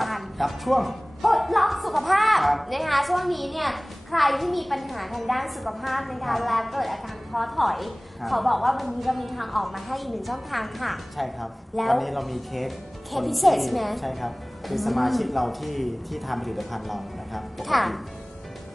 การกับช่วงปลดล็อกสุขภาพครับนะคะช่วงนี้เนี่ยใครที่มีปัญหาทางด้านสุขภาพนะคะแล้วเกิดอาการท้อถอยครับขอบอกว่าวันนี้เรามีทางออกมาให้อีกหนึ่งช่องทางค่ะ ใช่ครับแล้ววันนี้เรามีเคสเคสพิเศษใช่ไหมใช่ครับคือสมาชิกเราที่ที่ทานผลิตภัณฑ์เรานะครับปกค่ะติ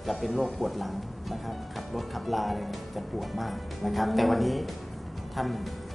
จะเป็นโรคปวดหลังนะครับขับรถขับลาอะไรเนี่ยจะปวดมากนะครับอืมแต่วันนี้ท่าน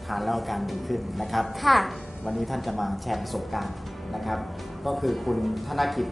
ทานแล้วอาการดีขึ้นนะครับ ค่ะ วันนี้ท่านจะมาแชร์ประสบการณ์นะครับ ก็คือคุณธนกิจ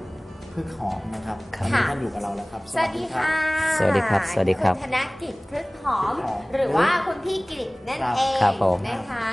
พึกษ์หอมนะครับครับวันนี้ท่านอยู่กับเราแล้วครับ สวัสดีค่ะ สวัสดีครับ สวัสดีครับณธนกิจพฤกษ์หอมพฤกษ์หอม หรือว่าคุณพี่กฤษนั่นครับเองครับผมนะคะ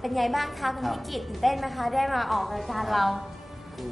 เป็นไงบ้างคะคุณครับพี่กฤษตื่นเต้นไหมคะได้มาออกรายการเรา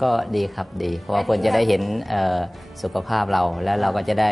ก็ดีครับดี เพราะว่าคนจะได้เห็นเอ่อสุขภาพเราแล้วเราก็จะได้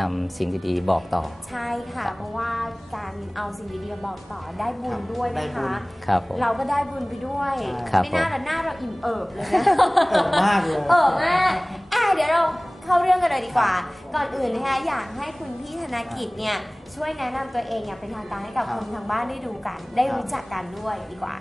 นำสิ่งดีๆบอกต่อ ใช่ค่ะ เพราะว่าการเอาสิ่งดีๆมาบอกต่อได้บุครัญบด้วยได้นะบุญคะครับผม เราก็ได้บุญไปด้วย ครับไม่น่าละหน้าเราอิ่มเอิบเลยนะเออมากเลย เออมากอะเดี๋ยวเราเข้าเรื่องกันเลยดีกว่า ก่อนอื่นนะคะอยากให้คุณพี่ธนกิจเนี่ยช่วยแนะนำตัวเองอย่างเป็นทางการให้กับครับ คนทางบ้านได้ดูกัน ได้ครับรู้จักกันด้วยดีกว่า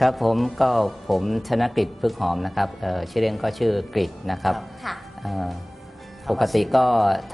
ครับผมก็ผมธนกฤษพึกษ์หอมนะครับเอ่อชื่อเล่นก็ชื่อกฤษนะครับค่ะ เอ่อ ปกติก็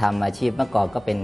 ทำอาชีพเมื่อก่อนก็เป็น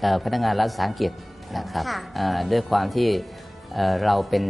เอ่อพนักงานรัฐวิสาหกิจนะครับค่ะเอ่อด้วยความที่เอ่อเราเป็น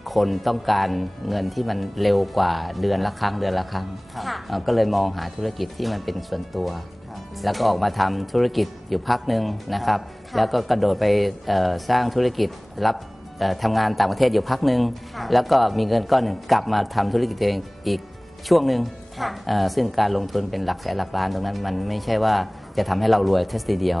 คนต้องการเงินที่มันเร็วกว่าเดือนละครั้งเดือนละครั้งครับค่ะเอ่อก็เลยมองหาธุรกิจที่มันเป็นส่วนตัวครับแล้วก็ออกมาทำธุรกิจอยู่พักหนึ่งนะครับค่ะแล้วก็กระโดดไปเอ่อสร้างธุรกิจรับเอ่อทำงานต่างประเทศอยู่พักหนึ่งค่ะแล้วก็มีเงินก้อนหนึ่งกลับมาทำธุรกิจตัวเองอีก ช่วงหนึ่งค่ะเอ่อซึ่งการลงทุนเป็นหลักแสนหลักล้านตรงนั้นมันไม่ใช่ว่าจะทำให้เรารวยแค่ทีเดียว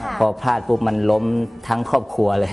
ค่ะ พอพลาดปุ๊บมันล้มทั้งครอบครัวเลย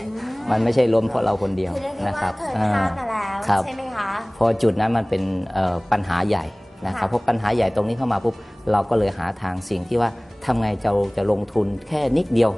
มันไม่ใช่ล้มเพราะเราคนเดียวคือเรียกได้นะครัว่าบเคยอ่าพลาดมาแล้วครับ ใช่ไหมคะ พอจุดนั้นมันเป็นเอ่อปัญหาใหญ่นะครับค่ะเพราะปัญหาใหญ่ตรงนี้เข้ามาปุ๊บเราก็เลยหาทางสิ่งที่ว่าทำไงจะจะลงทุนแค่นิดเดียว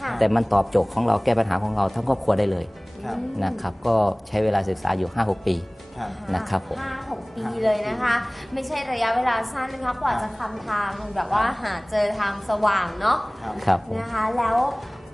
ค่ะ แต่มันตอบโจทย์ของเราแก้ปัญหาของเราทั้งครอบครัวได้เลยครับอืมนะครับก็ใช้เวลาศึกษาอยู่ 5-6 ปี ครับ นะครับผม ห้าหกปีเลยนะคะ ไม่ใช่ระยะเวลาสั้นนะคะกว่าจะคำทางแบบว่าหาเจอทางสว่างเนาะครับครับผม นะคะ แล้ว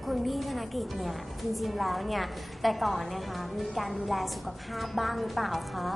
คุณพี่ธนกิจเนี่ยจริงๆแล้วเนี่ยแต่ก่อนเนะคะมีการดูแลสุขภาพบ้างหรือเปล่าคะ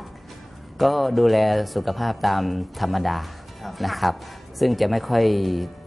ก็ดูแลสุขภาพตามธรรมดาครับ นะครับ ซึ่งจะไม่ค่อย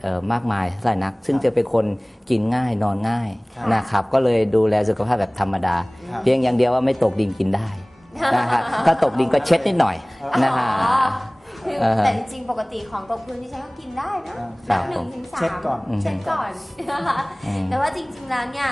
เออมากมายเท่าไหร่นัก ซึ่งจะเป็นคนกินง่ายนอนง่ายครับนะครับ ก็เลยดูแลสุขภาพแบบธรรมดา ครับ เพียงอย่างเดียวว่าไม่ตกดินกินได้ นะฮะถ้าตกดินก็เช็ดนิดหน่อยนะฮะอ๋อคือเออฮะแต่จริงๆปกติของตกพื้นที่ใช้ก็กินได้นะครันับบหนึ่งถึงสามเช็ดก่อน เช็ดก่อนนะคะอืม แต่ว่าจริงๆแล้วเนี่ย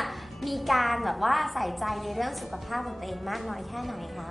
มีการแบบว่าใส่ใจในเรื่องสุขภาพของตัวเองมากน้อยแค่ไหนคะ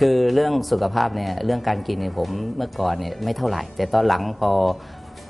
คือเรื่องสุขภาพเนี่ยเรื่องการกินเนี่ยผมเมื่อก่อนเนี่ยไม่เท่าไหร่ แต่ตอนหลังพอ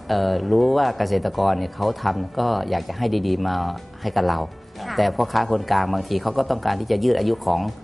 เอ่อรู้ว่าเกษตรกรเนี่ยเขาทำก็อยากจะให้ดีๆมาให้กับเรา ค่ะ แต่พ่อค้าคนกลางบางทีเขาก็ต้องการที่จะยืดอายุของเอ่อ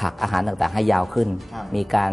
ผักอาหารต่างๆ ให้ยาวขึ้นครับมีการ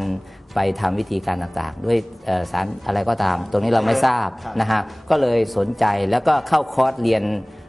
ไปทำวิธีการต่างๆ ด้วยเอ่อสารอะไรก็ตาม ตรงนี้เราไม่ทราบครับนะฮะก็เลยสนใจแล้วก็เข้าคอร์สเรียน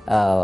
เอ่อ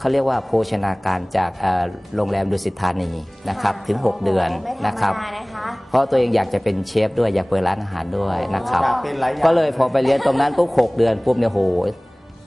เขาเรียกว่าโภชนาการจากเอ่อโรงแรมดุสิตธานีนะครับค่ะถึง 6 เดือนโโหไม่ธรรมนะครับดานะคะเพราะตัวเองอยากจะเป็นเชฟด้วยอยากเปิดร้านอาหารด้วยนะครับอยากเป็นหลายอย่างก็เลยพอไปเรียนตรงนั้นปุ๊บหกเดือนปุ๊บเนี่ยโห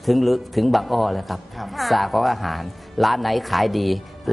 ถึงลึกถึงบางอ้อเลยครับครับค่ะศาสตร์ของอาหาร ร้านไหนขายดี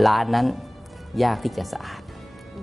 ร้านนั้น ยากที่จะสะอาดอื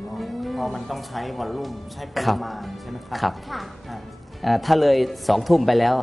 เพราะมันต้องใช้วอลลุ่มใช้ปครัริบมาณใช่ไหมครับครับค่ะอ่าอ่าถ้าเลยสองทุ่มไปแล้ว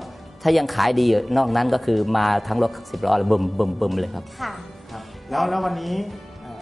ถ้ายังขายดีอยู่นอกนั้นก็คือมาทั้งรถสิบล้อเลยบึมบึมบึมเลยครับ ค่ะ ครับแล้วแล้ววันนี้เอ่อ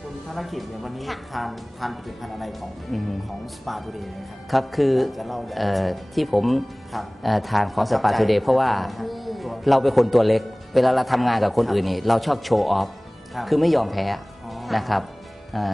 คุณธนกิจเนี่ยวันนี้ค่ะ ทานทานผลิตภัณฑ์อะไรของอืม ของสปาทูเดย์นะครับ ครับคือจะเล่าอยากจะเอ่อแชร์ที่ผมครับเอ่อทานของสปาทูเดย์เพราะว่า อืม ตัวเราเป็นคนตัวเล็ก เวลาเราทำงานกับคนอื่นนี่เราชอบโชว์ออฟครับคือไม่ยอมแพ้อ๋อ นะครับอ่า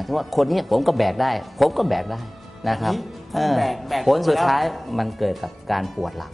ที่ว่าคนนี้ผมก็แบกได้ ผมก็แบกได้นะครับอันนี้เออแบกแบกผลสุดท้ายมันเกิดกับการปวดหลัง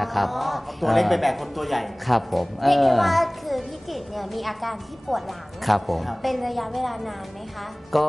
นะครับอ๋อเอาตัวเล็กไปแบกคนตัวใหญ่ครับผมเอเรียกได้อว่าคือพี่กิตเนี่ยมีอาการที่ปวดหลังครับผมครับเป็นระยะเวลานานไหมคะก็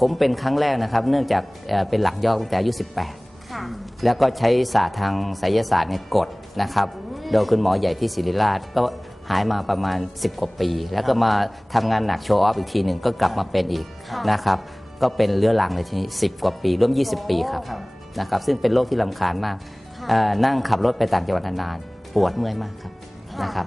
ผมเป็นครั้งแรกนะครับ เนื่องจากเอ่อเป็นหลังยอกตั้งแต่อายุ 18ค่ะแล้วก็ใช้ศาสตร์ทางไสยศาสตร์เนี่ยกดนะครับอืมโดยคุณหมอใหญ่ที่ศิริราชก็ หายมาประมาณ 10 กว่าปี แล้วก็มาทำงานหนักโชว์ออฟอีกทีหนึ่งก็กลับมาเป็นอีกค่ะนะครับก็เป็นเรื้อรังเลยทีนี้ 10 กว่าปีร่วม 20 ปีครับครับนะครับซึ่งเป็นโรคที่ลำคาญมากค่ะเอ่อนั่งขับรถไปต่างจังหวัดนานๆปวดเมื่อยมากครับค่ะนะครับ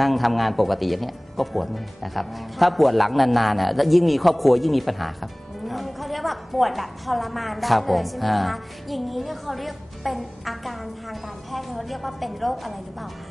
นั่งทำงานปกติอย่างเนี้ยก็ปวดเมื่อยนะครับอ๋อถ้าปวดหลังนานๆน่ะแล้วยิ่งมีครอบครัวยิ่งมีปัญหาครับอืมเขาเรียกว่าปวดวดแบบทรมานได้ครับเลผยมใช่ไหมอ่าคะอย่างนี้เนี่ยเขาเรียกเป็นอาการทางการแพทย์เขาเรียกว่าเป็นโรคอะไรหรือเปล่าคะ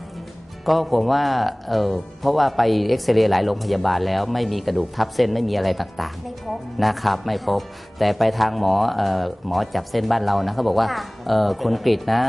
ก็ผมว่าเออเพราะว่าไปเอ็กซเรย์หลายโรงพยาบาลแล้วไม่มีกระดูกทับเส้นไม่มีอะไรต่างไม่พบๆนะครับไม่พบ แต่ไปทางหมอเอ่อหมอจับเส้นบ้านเรานะเขาบอกว่าค่ะเออคุณกริดนะ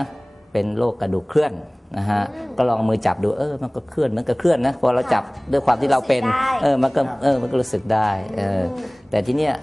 เป็นโรคกระดูกเคลื่อนนะฮะอืมก็ลองมือจับดูเออมันก็เคลื่อนมันก็เคลื่อนนะพอเราจับด้วยความที่เราเป็นรู้สึกได้เออมันก็เออมันก็รู้สึกได้เอออืมแต่ที่เนี้ย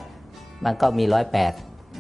มันก็มีร้อยแปด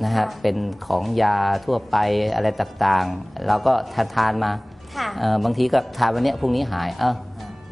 นะฮะค่ะเป็นของยาทั่วไปอะไรต่างๆ เราก็ทานทานๆมา ค่ะเอ่อบางทีก็ทานวันเนี้ยพรุ่งนี้หายเอ้า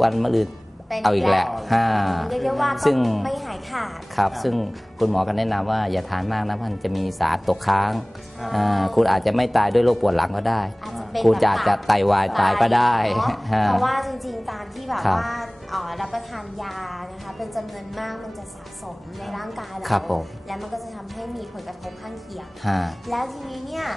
วันมะรืนเป็นเอาอีกแหละฮ่าเรียกได้ว่าก็ซึ่งไม่หายขาดครับ ซึ่งคุณหมอก็แนะนำว่าอย่าทานมากนะมันจะมีสารตกค้างครับอ่าคุณอาจจะไม่ตายด้วยโรคปวดหลังก็ได้อาจจะเป็นคุณจะอาจจะไตวายตายก็ได้เนอะฮะเพราะว่าจริงๆ การที่แบบครับว่าเอ่อรับประทานยานะคะเป็นจำนวนมากมันจะสะสมในร่างกายเราครับผมและมันก็จะทำให้มีผลกระทบข้างเคียงฮะแล้วทีนี้เนี่ย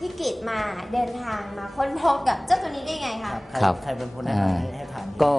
พี่กิตมาเดินทางมาค้นพบกับเจ้าตัวนี้ได้ไงคะ ใครครับ ใครเป็นคนแนะนำให้ให้ทานก็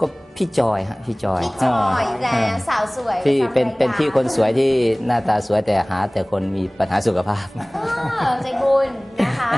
ก็พี่จอยฮะพี่จอยพี่จอยอีกแล้เอวอสาวสวยพี่ประจำเป็นรายการเป็นพี่คนสวยที่หน้าตาสวยแต่หาแต่คนมีปัญหาสุขภาพ เออใจบุญนะคะ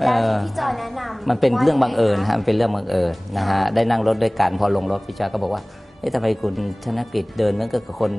เอแล้วอที่พี่จอยแนะนำมันเป็นเรื่องบังเอิญว่าฮะมันเป็นเรื่องบังเอิญนะฮะได้นั่งรถด้วยกันพอลงรถพี่จอยก็บอกว่าเอ๊ะทำไมคุณธนกฤษเดินเหมือนกับคน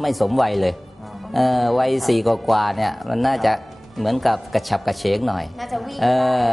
ไม่สมวัยเลย อ๋อ เออวัยสี่กว่าๆเนี่ยมันน่าจะ เหมือนกับกระฉับกระเฉงหน่อย น่าจะวิ่งเอ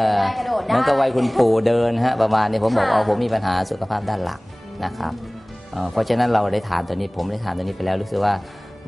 อได้กระโดดได้ เหมือนกับวัยคุณปู่เดินฮะประมาณนี้ผมบอกค่ะว่าผมมีปัญหาสุขภาพด้านหลังนะครับเอ่อเพราะฉะนั้นเราได้ทานตัวนี้ผมได้ทานตัวนี้ไปแล้วรู้สึกว่า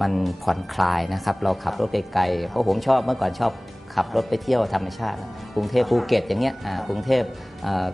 มันผ่อนคลายนะครับ เราขับรถไกลๆเพราะผมชอบเมื่อก่อนชอบขับรถไปเที่ยวธรรมชาตินะกรุงเทพภูเก็ตอย่างเงี้ยอ่ากรุงเทพเอ่อ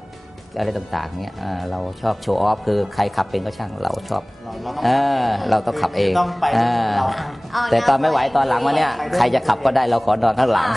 อะไรต่างๆเงี้ยอ่าเราชอบโชว์ออฟคือใครขับเป็นก็ช่างเราชอบเราเราต้องเออเราต้องขับเองต้องไปอ่าเราเาแต่ตอนไม่ไหวตอนหลังมาเนี่ยใครจะขับก็ได้เราขอนอนข้างหลัง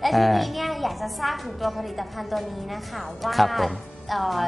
และทีนี้เนี่ยอยากจะทราบถึงตัวผลิตภัณฑ์ตัวนี้นะคะว่าครับผม เอ่อ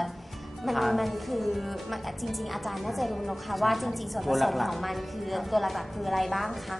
มันทานมันคือมันจริง ๆ อาจารย์น่าจะรู้นะคะว่าจริง ๆ ส่วนผสมตัวหลักๆของมันคือตัวหลักๆคืออะไรบ้างคะ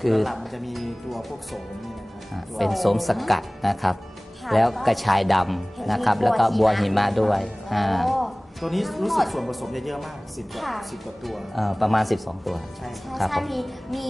คือ หลักๆมันจะมีตัวพวกโสมนี่นะครับอ่าตัว เป็นโสมสกัดนะครับค่ะ แล้วกระชายดำนะครับ แล้วก็บัวหิมะด้วยอ่าโอ้ ตัวนี้รู้สึกส่วนผสมจะเยอะมากสิบกว่าค่ะ สิบกว่าตัว เอ่อประมาณ 12 ตัว ใช่ใช่ครับใช่ผมมีมี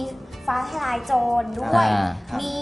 ฟ้าทลายโจรด้วย อ่าครับมี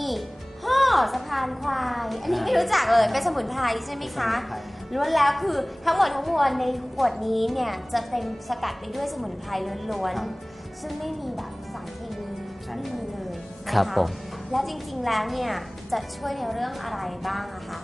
ห่อสะพานควาย อันนี้ไม่รู้จักเลยเป็นสมุนไพรใช่ไหมคะใช่รับล้วนแล้วคือทั้งหมดทั้งมวลในขวดนี้เนี่ยจะเต็มสกัดไปด้วยสมุนไพรล้วนครับๆซึ่งไม่มีแบบสารเคมีใช่ไม่มีเลยนะะครับผม แล้วจริงๆ แล้วเนี่ยจะช่วยในเรื่องอะไรบ้างอะคะ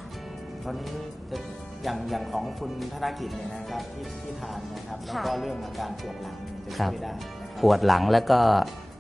ตอนนี้จะอย่างอย่างของคุณธนกิจเนี่ยนะครับที่ที่ทานนะครับ แล้วก็เรื่องอาการปวดหลังเนี่ยจะครับช่วยได้นะครับ ปวดหลังแล้วก็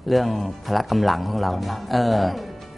เรื่องพละกำลังของเราเนี่ยกำลัง เออ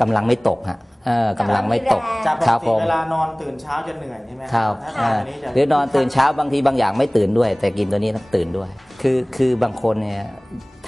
กำลังไม่ตกฮะเออกำลังไม่ตก จากปครักบติผมเวลานอนตื่นเช้าจะเหนื่อยใช่ไหมครับถ้าทานอ่าตัวนี้จะ หรือนอนตื่นเช้าบางทีบางอย่างไม่ตื่นด้วย แต่กินตัวนี้ต้องตื่นด้วย คือคือบางคนเนี่ย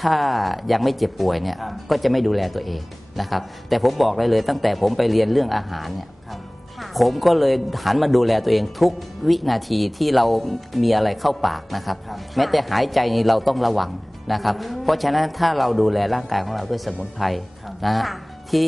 ถ้ายังไม่เจ็บป่วยเนี่ยครับ ก็จะไม่ดูแลตัวเอง นะครับ แต่ผมบอกเลยเลย ตั้งแต่ผมไปเรียนเรื่องอาหารเนี่ยครับค่ะผมก็เลยหันมาดูแลตัวเองทุกวินาทีที่เรามีอะไรเข้าปากนะครับครับแม้แต่หายใจนี่เราต้องระวังนะครับอืมเพราะฉะนั้นถ้าเราดูแลร่างกายของเราด้วยสมุนไพรครับนะฮะค่ะที่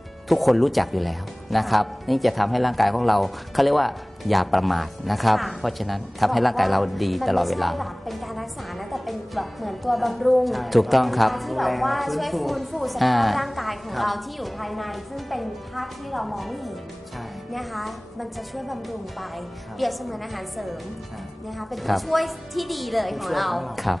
ทุกคนรู้จักอยู่แล้วนะครับ นี่จะทำให้ร่างกายของเราเขาเรียกว่า อย่าประมาทนะครับ ค่ะ เพราะฉะนั้นทำให้ร่างกายเราดีตลอดเวลา มันไม่ใช่แบบเป็นการรักษานะแต่เป็นแบบเหมือนตัวบำรุงใช่ ถูกต้องครับ ที่แบบว่าช่วยฟื้นฟูสอ่าภาพร่างกายของครับเราที่อยู่ภายใน ซึ่งเป็นภาพที่เรามองไม่เห็นใช่ นะคะ มันจะช่วยบำรุงไป ครับ เปรียบเสมือนอาหารเสริมครับนะคะ เป็นครัผู้บ ช่วยที่ดีเลยของเรา ผู้ช่วยของเรา ครับ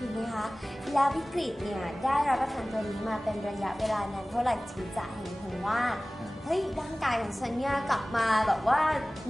ถูกไหมคะ แล้วพิกฤตเนี่ยได้รับประทานตัวนี้มาเป็นระยะเวลานานเท่าไหร่ถึงจะเห็นผลว่า เฮ้ยร่างกายของฉันเนี่ยกลับมาแบบว่า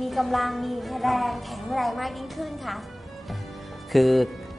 มีกำลังมีแรงแข็งแรงมากยิ่งขึ้นค่ะ คือ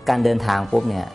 การเดินทางปุ๊บเนี่ย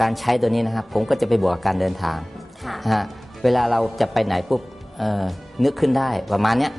การใช้ตัวนี้นะครับ ผมก็จะไปบวกกับการเดินทางค่ะ นะฮะเวลาเราจะไปไหนปุ๊บเออนึกขึ้นได้ประมาณเนี้ย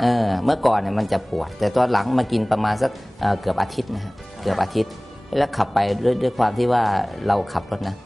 เออเมื่อก่อนเนี่ยมันจะปวด แต่ตอนหลังมากินประมาณสักเอ่อเกือบอาทิตย์นะฮะเกือบอาทิตย์ แล้วขับไปด้วยด้วยความที่ว่าเราขับรถนะ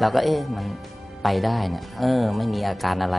เราก็เอ๊ะมันไปได้เนี่ยเออ ไม่มีอาการอะไร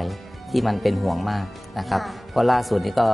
ที่มันเป็นห่วงมากนะครับค่ะเพราะล่าสุดนี้ก็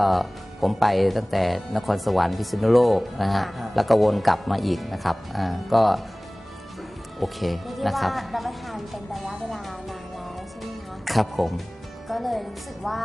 ผมไปตั้งแต่นครสวรรค์พิษณุโลกนะฮะค่ะแล้วก็วนกลับมาอีกนะครับอ่าก็โอเคเรียกได้นะคว่ารับรับประทานเป็นระยะเวลานานแล้วใช่ไหมคะครับผม ก็เลยรู้สึกว่า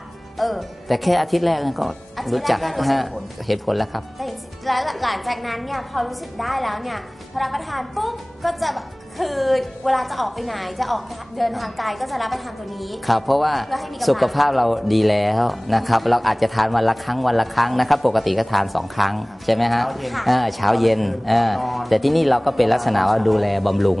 เออแต่แค่อาทิตย์แรกก็อาทิตย์แรกรู้จักก็นะฮะเห็นผลแล้วครับแต่จริงๆแล้วหลังจากนั้นเนี่ยพอรู้สึกได้แล้วเนี่ยพอรับประทานปุ๊บก็จะแบบ คือเวลาจะออกไปไหนจะออกเดินทางไกลก็จะรับประทานตัวนี้ ครับ เพราะว่าเพื่อให้มีกำลัง สุขภาพเราดีแล้วนะครับ เราอาจจะทานวันละครั้งวันละครั้งนะครับ ปกติก็ทานสองครั้งใช่ไหมฮะ เช้าเย็นค่ะอ่าเช้าเย็นอ่าแต่ที่นี่เราก็เป็นลักษณะว่าดูแลบำรุง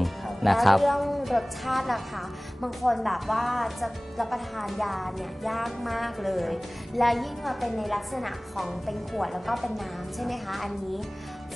นะครับ แล้วเรื่องรสชาติล่ะคะบางคนแบบว่าจะรับประทานยาเนี่ยยากมากเลย แล้วยิ่งมาเป็นในลักษณะของเป็นขวดแล้วก็เป็นน้ำใช่ไหมคะ อันนี้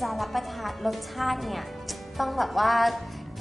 จะรับประทานรสชาติเนี่ยต้องแบบว่า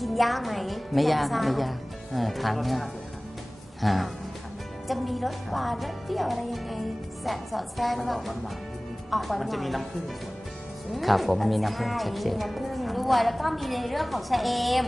กินยากไหมไม่ยากอทรบไม่ยากเออทานง่ายฮะจะมีรสหวานรสเปรี้ยวอะไรยังไงแสบสอดแทรกมันแบอบอกหวานๆนิดออกหวานๆมันจะมีน้ำผึ้งส่วน อืครับผมมีน้ำผึ้งใช่ชัดเจนมีน้ำผึ้งด้วยแล้วก็มีในเรื่องของชะเอม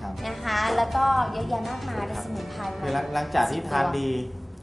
ครับ นะคะ แล้วก็เยอะแยะมากมายในสมุนไพรคือหลังหลังจากที่ทานดี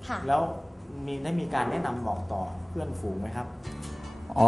ค่ะ แล้วมีได้มีการแนะนำบอกต่อเพื่อนฝูงไหมครับ อ๋อ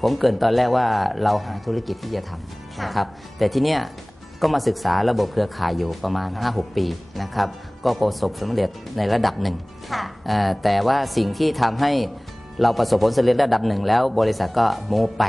ผมเกรินตอนแรกว่าเราหาธุรกิจที่จะทค่ะำนะครับ แต่ที่เนี้ย ก็มาศึกษาระบบเครือข่ายอยู่ประมาณ 5-6 ปีนะครับ ก็ประสบสำเร็จในระดับหนึ่งค่ะอ่าแต่ว่าสิ่งที่ทำให้เราประสบผลสำเร็จระดับหนึ่งแล้วบริษัทก็มูฟไป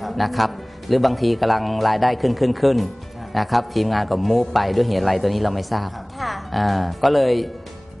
ครับนะครับหรือบางทีกำลังรายได้ขึ้นขึ้นขึ้นครับนะครับทีมงานก็มูฟไปด้วยเหตุอะไรตัวนี้เราไม่ทราบครับค่ะอ่าก็เลย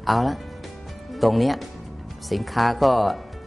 เอาละตรงเนี้ยสินค้าก็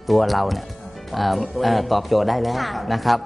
ตัวเราเนี่ยอ่าตัวเออ่างตอบโจทย์ได้แล้วค่ะนะครับ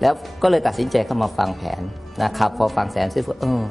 แล้วก็เลยตัดสินใจเข้ามาฟังแผน นะครับพอฟังแผนเสร็จปุ๊บเออ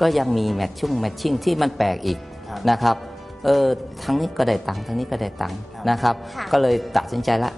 ก็ยังมีแมทชุ่งแมทชิ่งที่มันแปลกอีกครับนะครับเออทั้งนี้ก็ได้ตังค์ทั้งนี้ก็ได้ตังค์ครับนะครับค่ะก็เลยตัดสินใจละ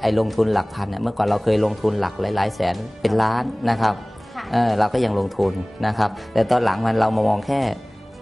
ไอ้ลงทุนหลักพันเนี่ยเมื่อก่อนเราเคยลงทุนหลักหลายๆแสนเป็นล้านนะครับค่ะเออเราก็ยังลงทุนนะครับ แต่ตอนหลังมันเรามามองแค่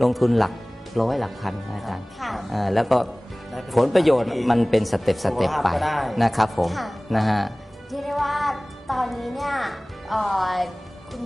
ลงทุนหลักร้อยหลักพันนะอาจารย์ค่ะเออแล้วก็ได้ผลประโยชน์มันเป็นสเต็ปสเต็ปไปสุขภาพก็ได้นะครับผมค่ะนะฮะเรียกได้ว่าตอนนี้เนี่ย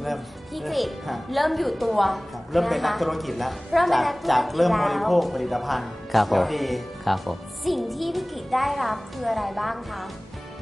เอ่อคุณเริ่มพี่กริตครับเริ่มอยู่ตัวครับเริ่มเป็นนักะคะธุรกิจแล้วเริ่มเป็นจากนักธุรกิจจากเริ่มแล้วบริโภคผลิตภัณฑ์ครับผม ดีครับผม สิ่งที่พี่กริตได้รับคืออะไรบ้างคะ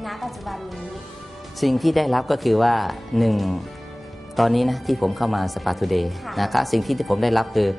ณปัจจุบันนี้ สิ่งที่ได้รับก็คือว่าหนึ่งตอนนี้นะที่ผมเข้ามาสปาทูเดย์ค่ะ นะครับสิ่งที่ผมได้รับคือ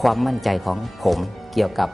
ความมั่นใจของผมเกี่ยวกับ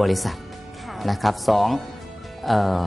บริษัทค่ะ นะครับสองเอ่อ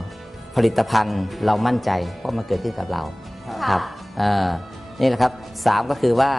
ผลิตภัณฑ์เรามั่นใจเพราะมันเกิดขึ้นกับเรา ครับค่ะครับเอ่อ นี่แหละครับสามก็คือว่า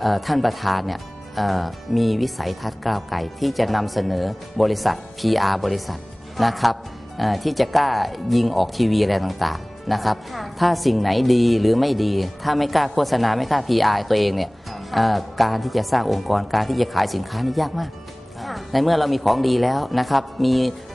เอ่อท่านประธานเนี่ยเอ่อมีวิสัยทัศน์ก้าวไกลที่จะนำเสนอบริษัท PR บริษัทนะครับเอ่อที่จะกล้ายิงออกทีวีอะไรต่างๆนะครับค่ะถ้าสิ่งไหนดีหรือไม่ดี ถ้าไม่กล้าโฆษณาไม่กล้า PR ตัวเองเนี่ยครับเอ่อการที่จะสร้างองค์กรการที่จะขายสินค้านี่ยากมากค่ะในเมื่อเรามีของดีแล้วนะครับ มี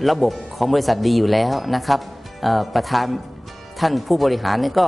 ระบบของบริษัทดีอยู่แล้วนะครับเอ่อประธานท่านผู้บริหารเนี่ยก็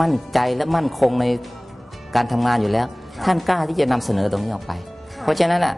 มั่นใจและมั่นคงในการทำงานอยู่แล้วค่ะท่านกล้าที่จะนำเสนอตรงนี้ออกไปค่ะเพราะฉะนั้นอะ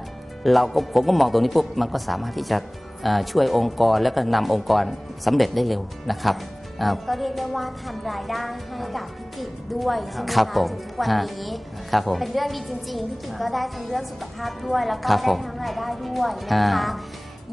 เราก็ผมก็มองตรงนี้ปุ๊บมันก็สามารถที่จะเอ่อช่วยองค์กรแล้วก็นำองค์กรสำเร็จได้เร็วนะครับอ่าก็เรียกได้ว่าทำรายได้ให้กับพี่กิตด้วยใช่ไหมครัคะบผมถึงทุกวันฮะนี้ครับผมเป็นเรื่องดีจริงๆพี่กิตก็ได้ทั้งเรื่องสุขภาพด้วย แล้วก็ครับผได้มทั้งรายได้ด้วยนะคะอ่า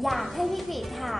อยากให้พี่กิตค่ะ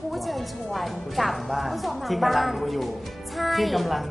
ผู้เชิญชวนผู้ชกับมทางบ้านผู้ชมทางที่บ้ากำลังนดูอยู่ใช่ที่กำลัง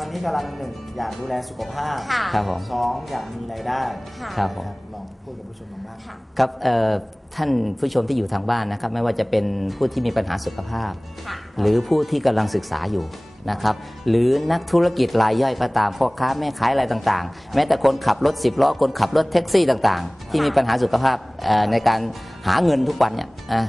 วันนี้กำลังหนึ่งอยากดูแลสุขภาพค่ะ ครับผม สองอยากมีรายได้ค่ะ ครับผม นะลองพูดกับผู้ชมทางบ้าน ค่ะ ครับเอ่อท่านผู้ชมที่อยู่ทางบ้านนะครับ ไม่ว่าจะเป็นผู้ที่มีปัญหาสุขภาพ ค่ะ หรือผู้ที่กำลังศึกษาอยู่นะครับ หรือนักธุรกิจรายย่อยก็ตามพ่อค้าแม่ขายอะไรต่างๆ แม้แต่คนขับรถ10ล้อคนขับรถแท็กซี่ต่างๆ ที่มีปัญหาสุขภาพเอ่อในการหาเงินทุกวันเนี่ยอะ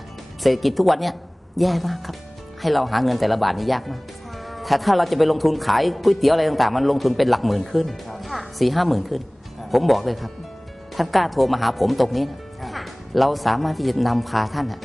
เศรษฐกิจทุกวันเนี่ยแย่มากครับ ให้เราหาเงินแต่ละบาทนี่ยากมาก ใช่ถ้าถ้าเราจะไปลงทุนขายก๋วยเตี๋ยวอะไรต่างๆ มันลงทุนเป็นหลักหมื่นขึ้นครับค่ะ4ี่ห้าหมื่นขึ้นครับผมบอกเลยครับ ท่านกล้าโทรมาหาผมตรงนี้นะค่ะเราสามารถที่จะนำพาท่านอะ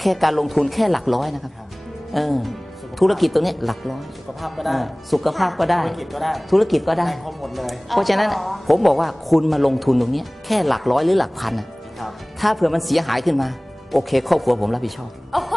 แค่การลงทุนแค่หลักร้อยนะครับครับเออสุขภาพธุรกิจตรงนี้หลักร้อย สุขภาพก็ได้เออสุขภาพก็ได้ ธุรกิจก็ได้ ธุรกิจก็ได้ได้ครบหมดเลย เพราะฉะนั้นอะผมบอกว่าคุณมาลงทุนตรงเนี้ยแค่หลักร้อยหรือหลักพันอะครับถ้าเผื่อมันเสียหายขึ้นมา โอเค ครอบครัวผมรับผิดชอบโอ้โห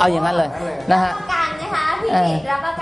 เอาอย่างนั้นเลยนะรัฮะบประกันนะคะพี่เออกิตรับประกันค่ะ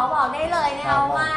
ขอบอกได้เลยนะครัคะบว่า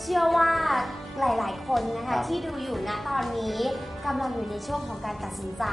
เชื่อว่า หลาย ๆ คนนะครัคะ บที่ดูอยู่ณตอนนี้กำลังอยู่ในช่วงของการตัดสินใจ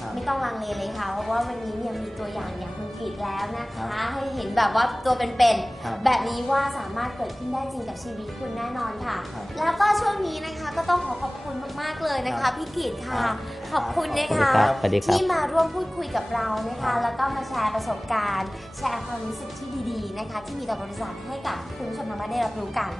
ครับไม่ต้องลังเลเลยค่ะ เพราะว่าวันนี้เนี่ยมีตัวอย่างอย่างคุณกิตแล้วนะครัคะ บให้เห็นแบบว่าตัวเป็นครับๆแบบนี้ว่าสามารถเกิดขึ้นได้จริงกับชีวิตคุณแน่นอนค่ะ ครับแล้วก็ช่วงนี้นะคะก็ต้องขอขอบคุณมากๆเลยนะครัคะบพี่กิตค่ะ ครับ ขอบคุณนะสวัสดีคะ ครับสวัสดีครับ ที่มาร่วมพูดคุยกับเรานะครัคะ บ แล้วก็มาแชร์ประสบการณ์ แชร์ความรู้สึกที่ดีๆนะคะ ที่มีต่อบริษัทให้กับคุณผู้ชมทางบ้านได้รับรู้กัน